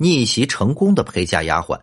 逆袭成功的陪嫁丫鬟，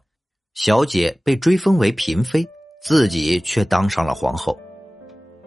小姐被追封为嫔妃，自己却当上了皇后。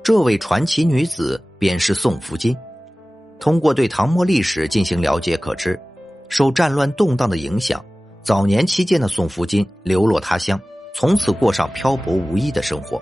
这位传奇女子便是宋福金。通过对唐末历史进行了解可知，受战乱动荡的影响，早年期间的宋福金流落他乡，从此过上漂泊无依的生活。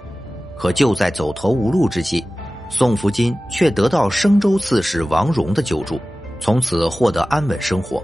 可就在走投无路之际，宋福金却得到升州刺史王荣的救助，从此获得安稳生活。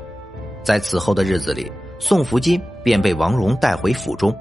在此后的日子里，宋福金便被王蓉带回府中，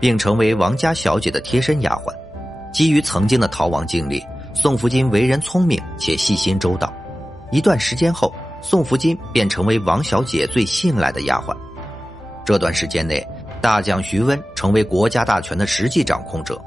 并成为王家小姐的贴身丫鬟。基于曾经的逃亡经历，宋福金为人聪明且细心周到。一段时间后，宋福金便成为王小姐最信赖的丫鬟。这段时间内，大将徐温成为国家大权的实际掌控者。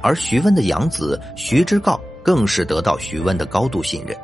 而徐温的养子徐之诰更是得到徐温的高度信任，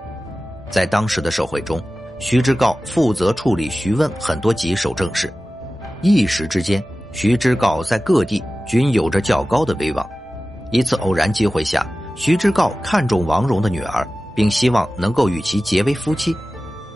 在当时的社会中，徐之诰负责处理徐温很多棘手政事，一时之间，徐之诰在各地均有着较高的威望。一次偶然机会下，徐之诰看中王戎的女儿，并希望能够与其结为夫妻。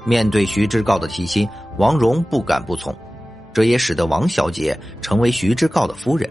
面对徐之诰的提亲，王戎不敢不从，这也使得王小姐成为徐之诰的夫人。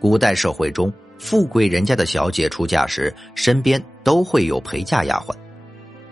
古代社会中。富贵人家的小姐出嫁时，身边都会有陪嫁丫鬟。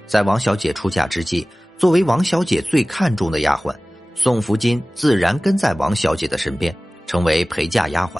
在王小姐出嫁之际，作为王小姐最看重的丫鬟，宋福金自然跟在王小姐的身边，成为陪嫁丫鬟。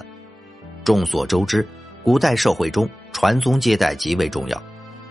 众所周知，古代社会中传宗接代极为重要，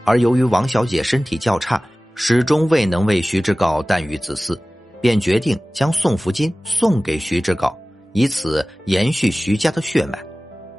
而由于王小姐身体较差，始终未能为徐志诰诞育子嗣，便决定将宋福金送给徐志诰，以此延续徐家的血脉。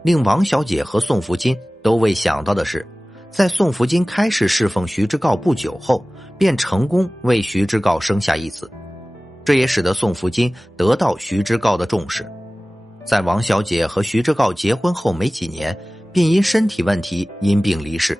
令王小姐和宋福金都未想到的是，在宋福金开始侍奉徐之诰不久后，便成功为徐之诰生下一子，这也使得宋福金得到徐之诰的重视。在王小姐和徐之诰结婚后没几年，便因身体问题因病离世。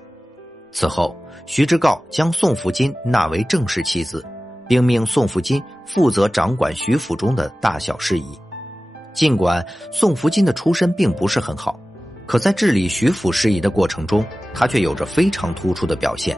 此后，徐之诰将宋福金纳为正式妻子，并命宋福金负责掌管徐府中的大小事宜。尽管宋福金的出身并不是很好，可在治理徐府事宜的过程中，他却有着非常突出的表现。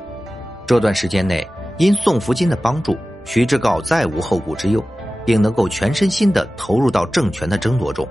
这段时间内，因宋福金的帮助，徐志诰再无后顾之忧，并能够全身心的投入到政权的争夺中。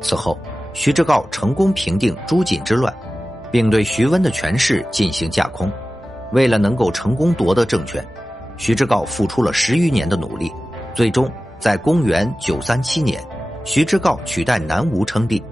此后，徐志诰成功平定朱瑾之乱，并对徐温的权势进行架空。为了能够成功夺得政权，徐志诰付出了十余年的努力，最终在公元九三七年。徐志诰取代南吴称帝，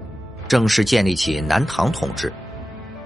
正式建立起南唐统治。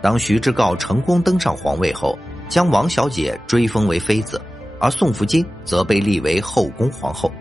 当徐志诰成功登上皇位后，将王小姐追封为妃子，而宋福金则被立为后宫皇后。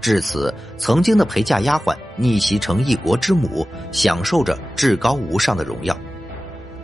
至此，曾经的陪嫁丫鬟逆袭成一国之母，享受着至高无上的荣耀。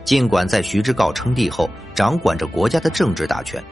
尽管在徐志诰称帝后掌管着国家的政治大权，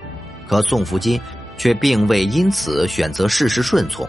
可宋福金却并未因此选择事事顺从。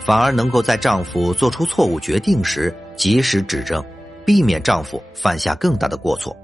反而能够在丈夫做出错误决定时及时指正，避免丈夫犯下更大的过错。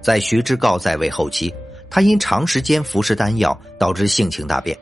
在徐之诰在位后期，他因长时间服食丹药导致性情大变。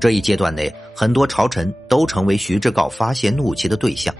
这一阶段内，很多朝臣都成为徐之诰发泄怒气的对象。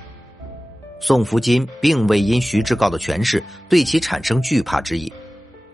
宋福金并未因徐之诰的权势对其产生惧怕之意，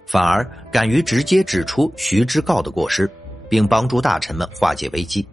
反而敢于直接指出徐之诰的过失，并帮助大臣们化解危机。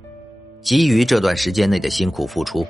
基于这段时间内的辛苦付出，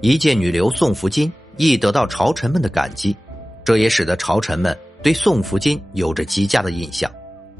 一介女流宋福金亦得到朝臣们的感激，这也使得朝臣们对宋福金有着极佳的印象。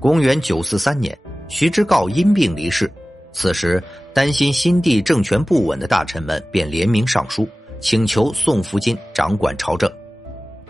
公元九四三年，徐之诰因病离世，此时担心新帝政权不稳的大臣们便联名上书，请求宋福金掌管朝政。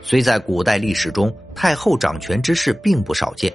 虽在古代历史中太后掌权之事并不少见，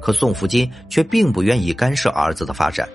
可宋福金却并不愿意干涉儿子的发展。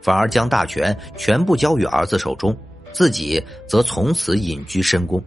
反而将大权全部交于儿子手中，自己则从此隐居深宫。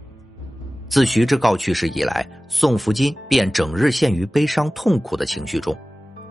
自徐之诰去世以来，宋福金便整日陷于悲伤痛苦的情绪中，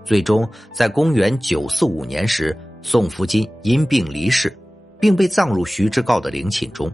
最终在公元九四五年时，宋福金因病离世，并被葬入徐之诰的陵寝中。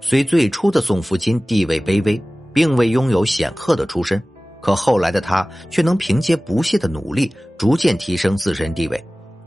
虽最初的宋福金地位卑微，并未拥有显赫的出身，可后来的他却能凭借不懈的努力，逐渐提升自身地位。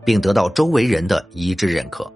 并得到周围人的一致认可，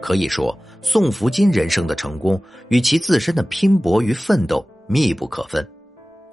可以说宋福金人生的成功与其自身的拼搏与奋斗密不可分。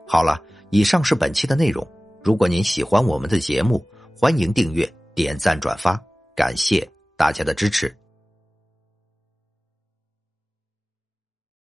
好了，以上是本期的内容。如果您喜欢我们的节目，欢迎订阅、点赞、转发，感谢大家的支持。